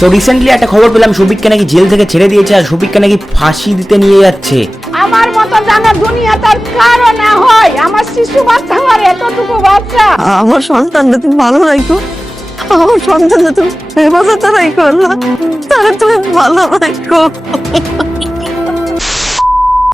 তো রিসেন্টলি একটা খবর পেলাম সুবিককে নাকি জেল থেকে ছেড়ে দিয়েছে আর সুবিককে নাকি ফাঁসি দিতে নিয়ে যাচ্ছে। আমার মতো জানা দুনিয়া তার কারও না হয়। আমার শিশু বাচ্চা আমার এতটুকু বাচ্চা। আমার সন্তানটা তুমি ভালো রাখো। আমার সন্তানটা তুমি হেফাজতে রাখো আল্লাহ। তারা তুমি ভালো রাখো।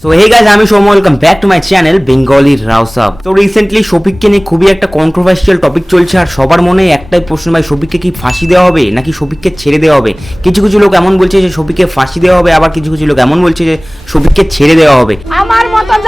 তো হে গাইজ আমি Som welcome back to my channel Bengali রাউসাব তো রিসেন্টলি শফিককে নিয়ে খুবই একটা কন্ট্রোভার্সিয়াল টপিক চলছে, আর সবার মনে একটাই প্রশ্ন, ভাই শফিককে কি ফাঁসি দেওয়া হবে, নাকি শফিককে ছেড়ে দেওয়া হবে? কিছু কিছু লোক এমন বলছে যে শফিককে ফাঁসি দেওয়া হবে, আবার কিছু কিছু লোক এমন বলছে যে শফিককে ছেড়ে দেওয়া হবে। আমার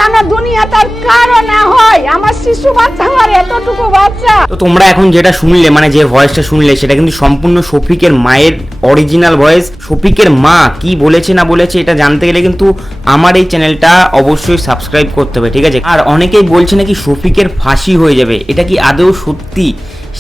জানা দুনিয়া তার কারও না হয়। আমার শিশু বাচ্চা আমার এতটুকু বাচ্চা। তো তোমরা এখন যেটা শুনলে মানে যে ভয়েসটা শুনলে, সেটা কিন্তু সম্পূর্ণ শফিকের মায়ের অরিজিনাল ভয়েস শফিকের মা কি বলেছে না বলেছে, এটা জানতে গেলে কিন্তু আমার এই চ্যানেলটা অবশ্যই সাবস্ক্রাইব করতে হবে, ঠিক আছে? আর অনেকেই বলছে নাকি শফিকের ফাঁসি হয়ে যাবে, এটা কি আদৌ সত্যি?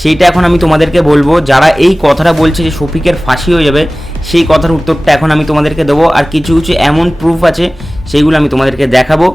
সেইটা এখন আমি তোমাদেরকে বলব। যারা এই কথাটা বলছে যে শফিকের ফাঁসি হয়ে যাবে, সেই কথার উত্তরটা এখন আমি তোমাদেরকে দেবো। আর কিছু কিছু এমন প্রুফ আছে সেইগুলো আমি তোমাদেরকে দেখাবো।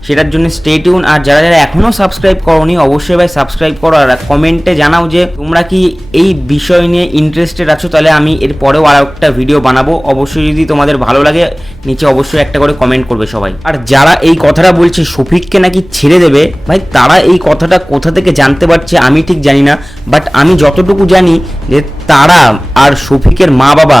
সেটার জন্য স্টে টিউন আর যারা যারা এখনও সাবস্ক্রাইব করোনি, অবশ্যই ভাই সাবস্ক্রাইব করো। আর কমেন্টে জানাও যে তোমরা কি এই বিষয় নিয়ে ইন্টারেস্টেড আছো, তাহলে আমি এর পরেও আর একটা ভিডিও বানাবো। অবশ্যই যদি তোমাদের ভালো লাগে, নিচে অবশ্যই একটা করে কমেন্ট করবে সবাই। আর যারা এই কথাটা বলছে শফিককে নাকি ছেড়ে দেবে, ভাই তারা এই কথাটা কোথা থেকে জানতে পারছে আমি ঠিক জানি না। বাট আমি যতটুকু জানি যে তারা আর শফিকের মা বাবা,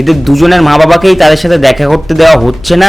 এদের দুজনের মা বাবাকেই তাদের সাথে দেখা করতে দেওয়া হচ্ছে না।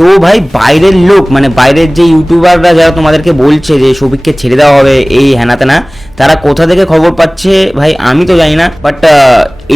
তো ভাই, বাইরের লোক মানে বাইরের যে ইউটিউবাররা যারা তোমাদেরকে বলছে যে শফিককে ছেড়ে দেওয়া হবে এই হ্যানা তেনা তারা কোথা থেকে খবর পাচ্ছে ভাই আমি তো জানি না বাট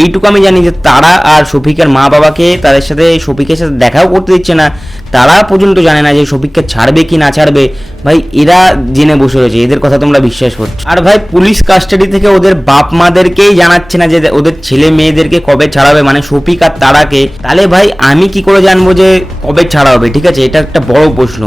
এইটুকু আমি জানি যে তারা আর শফিকের মা বাবাকে তাদের সাথে শফিকের সাথে দেখাও করতে দিচ্ছে না, তারা পর্যন্ত জানে না যে শফিককে ছাড়বে কি না ছাড়বে। ভাই, এরা জেনে বসে রয়েছে, এদের কথা তোমরা বিশ্বাস করছ। আর ভাই, পুলিশ কাস্টাডি থেকে ওদের বাপ মাদেরকেই জানাচ্ছে না যে ওদের ছেলে মেয়েদেরকে কবে ছাড়াবে মানে শফিক আর তারাকে। তাহলে ভাই, আমি কি করে জানব যে কবে ছাড়া হবে? ঠিক আছে, এটা একটা বড় প্রশ্ন।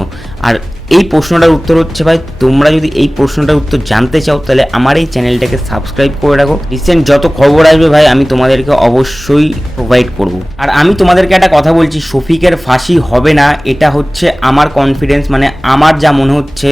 আর এই প্রশ্নটার উত্তর হচ্ছে ভাই, তোমরা যদি এই প্রশ্নটার উত্তর জানতে চাও, তাহলে আমার এই চ্যানেলটাকে সাবস্ক্রাইব করে রাখো। রিসেন্ট যত খবর আসবে ভাই, আমি তোমাদেরকে অবশ্যই প্রোভাইড করব। আর আমি তোমাদেরকে একটা কথা বলছি, শফিকের ফাঁসি হবে না, এটা হচ্ছে আমার কনফিডেন্স মানে আমার যা মনে হচ্ছে,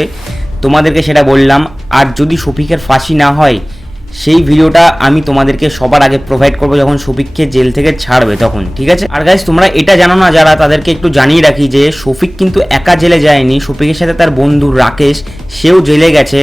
তোমাদেরকে সেটা বললাম। আর যদি শফিকের ফাঁসি না হয় সেই ভিডিওটা আমি তোমাদেরকে সবার আগে প্রোভাইড করব যখন শফিককে জেল থেকে ছাড়বে তখন, ঠিক আছে? আর গাইজ তোমরা এটা জানো না, যারা তাদেরকে একটু জানিয়ে রাখি যে শফিক কিন্তু একা জেলে যায়নি, শফিকের সাথে তার বন্ধু রাকেশ, সেও জেলে গেছে।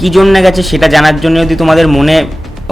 কী জন্য গেছে সেটা জানার জন্য যদি তোমাদের মনে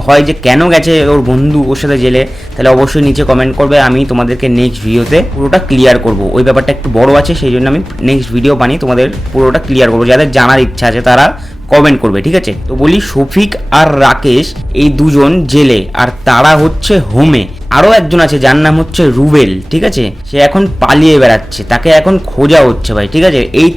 হয় যে কেন গেছে ওর বন্ধু ওর সাথে জেলে, তাহলে অবশ্যই নিচে কমেন্ট করবে, আমি তোমাদেরকে নেক্সট ভিডিওতে পুরোটা ক্লিয়ার করব। ওই ব্যাপারটা একটু বড় আছে, সেই জন্য আমি নেক্সট ভিডিও বানিয়ে তোমাদের পুরোটা ক্লিয়ার করব, যাদের জানার ইচ্ছা আছে তারা কমেন্ট করবে, ঠিক আছে? তো বলি শফিক আর রাকেশ এই দুজন জেলে, আর তারা হচ্ছে হোমে। আরও একজন আছে, যার নাম হচ্ছে রুবেল, ঠিক আছে? সে এখন পালিয়ে বেড়াচ্ছে, তাকে এখন খোঁজা হচ্ছে ভাই, ঠিক আছে? এই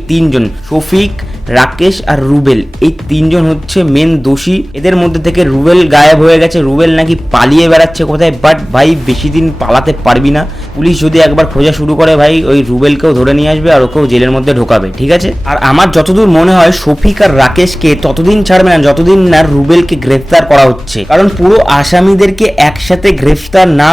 তিনজন, শফিক, রাকেশ আর রুবেল, এই তিনজন হচ্ছে মেন দোষী। এদের মধ্যে থেকে রুবেল গায়েব হয়ে গেছে, রুবেল নাকি পালিয়ে বেড়াচ্ছে কোথায়? বাট ভাই, বেশি দিন পালাতে পারবি না। পুলিশ যদি একবার খোঁজা শুরু করে ভাই, ওই রুবেলকেও ধরে নিয়ে আসবে আর ওকেও জেলের মধ্যে ঢোকাবে, ঠিক আছে? আর আমার যতদূর মনে হয়, শফিক আর রাকেশকে ততদিন ছাড়বে না, যতদিন না রুবেলকে গ্রেফতার করা হচ্ছে। কারণ পুরো আসামিদেরকে একসাথে গ্রেফতার না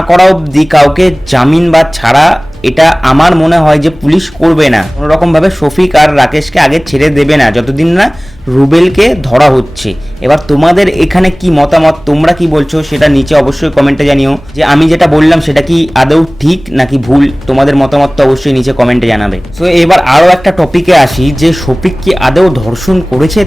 করা অবধি কাউকে জামিন বা ছাড়া, এটা আমার মনে হয় যে পুলিশ করবে না। কোনো রকম ভাবে শফিক আর রাকেশকে আগে ছেড়ে দেবে না, যতদিন না রুবেলকে ধরা হচ্ছে। এবার তোমাদের এখানে কি মতামত? তোমরা কি বলছো সেটা নিচে অবশ্যই কমেন্টে জানিও। যে আমি যেটা বললাম সেটা কি আদৌ ঠিক নাকি ভুল? তোমাদের মতামত তো অবশ্যই নিচে কমেন্টে জানাবে। তো এবার আরও একটা টপিকে আসি যে শফিক কি আদৌ ধর্ষণ করেছে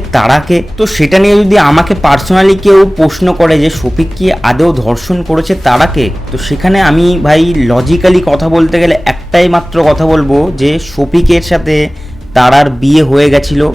তারাকে? তো সেটা নিয়ে যদি আমাকে পার্সোনালি কেউ প্রশ্ন করে যে শফিক কি আদৌ ধর্ষণ করেছে তারাকে? তো সেখানে আমি ভাই লজিক্যালি কথা বলতে গেলে একটাই মাত্র কথা বলব যে শফিকের সাথে তারার বিয়ে হয়ে গেছিল।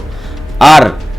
আর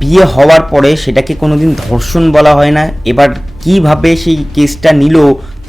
বিয়ে হওয়ার পরে সেটাকে কোনোদিন ধর্ষণ বলা হয় না। এবার কীভাবে সেই কেসটা নিল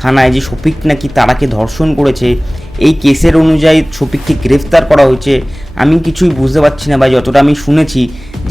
থানায় যে শফিক নাকি তারাকে ধর্ষণ করেছে, এই কেসের অনুযায়ী শফিককে গ্রেফতার করা হয়েছে, আমি কিছুই বুঝতে পারছি না ভাই যতটা আমি শুনেছি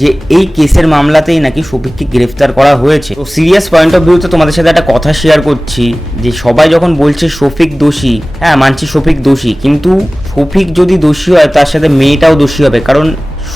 যে এই কেসের মামলাতেই নাকি শফিককে গ্রেফতার করা হয়েছে। তো সিরিয়াস পয়েন্ট অফ ভিউতে তোমাদের সাথে একটা কথা শেয়ার করছি, যে সবাই যখন বলছে শফিক দোষী হ্যাঁ মানছি শফিক দোষী, কিন্তু শফিক যদি দোষী হয়, তার সাথে মেয়েটাও দোষী হবে, কারণ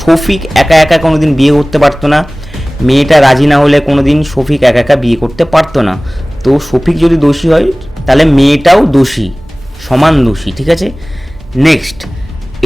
শফিক একা একা কোনোদিন বিয়ে করতে পারতো না। মেয়েটা রাজি না হলে কোনোদিন শফিক একা একা বিয়ে করতে পারতো না। তো শফিক যদি দোষী হয়, তাহলে মেয়েটাও দোষী, সমান দোষী, ঠিক আছে? নেক্সট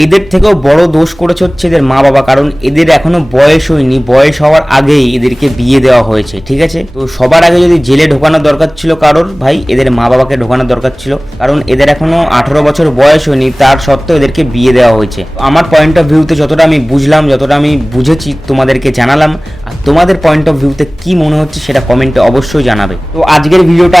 এদের থেকেও বড় দোষ করেছে হচ্ছে এদের মা বাবা, কারণ এদের এখনও বয়স হয়নি। বয়স হওয়ার আগেই এদেরকে বিয়ে দেওয়া হয়েছে, ঠিক আছে? তো সবার আগে যদি জেলে ঢোকানোর দরকার ছিল কারোর, ভাই, এদের মা বাবাকে ঢোকানোর দরকার ছিল, কারণ এদের এখনও আঠারো বছর বয়স হয়নি, তার সত্ত্বেও এদেরকে বিয়ে দেওয়া হয়েছে। আমার পয়েন্ট অফ ভিউতে যতটা আমি বুঝলাম, যতটা আমি বুঝেছি, তোমাদেরকে জানালাম, আর তোমাদের পয়েন্ট অফ ভিউতে কি মনে হচ্ছে সেটা কমেন্টে অবশ্যই জানাবে। তো আজকের ভিডিওটা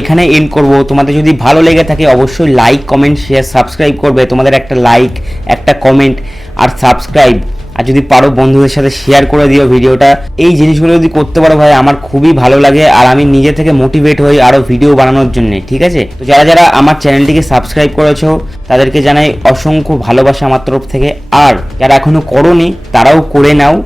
এখানে এন্ড করব। তোমাদের যদি ভালো লেগে থাকে, অবশ্যই লাইক কমেন্ট শেয়ার সাবস্ক্রাইব করবে। তোমাদের একটা লাইক একটা কমেন্ট আর সাবস্ক্রাইব আর যদি পারো বন্ধুদের সাথে শেয়ার করে দিও ভিডিওটা। এই জিনিসগুলো যদি করতে পারো ভাই, আমার খুবই ভালো লাগে। আর আমি নিজে থেকে মোটিভেট হই আরও ভিডিও বানানোর জন্য, ঠিক আছে? তো যারা যারা আমার চ্যানেলটিকে সাবস্ক্রাইব করেছ, তাদেরকে জানাই অসংখ্য ভালোবাসা আমার তরফ থেকে। আর যারা এখনও করনি, তারাও করে নাও।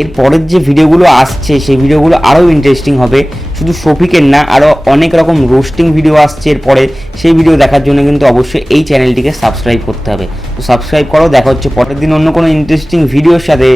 এর পরের যে ভিডিওগুলো আসছে, সেই ভিডিওগুলো আরও ইন্টারেস্টিং হবে। শুধু শফিকের না আরও অনেক রকম রোস্টিং ভিডিও আসছে এরপরে। সেই ভিডিও দেখার জন্য কিন্তু অবশ্যই এই চ্যানেলটিকে সাবস্ক্রাইব করতে হবে। তো সাবস্ক্রাইব করো, দেখা হচ্ছে পরের দিন অন্য কোনো ইন্টারেস্টিং ভিডিওর সাথে।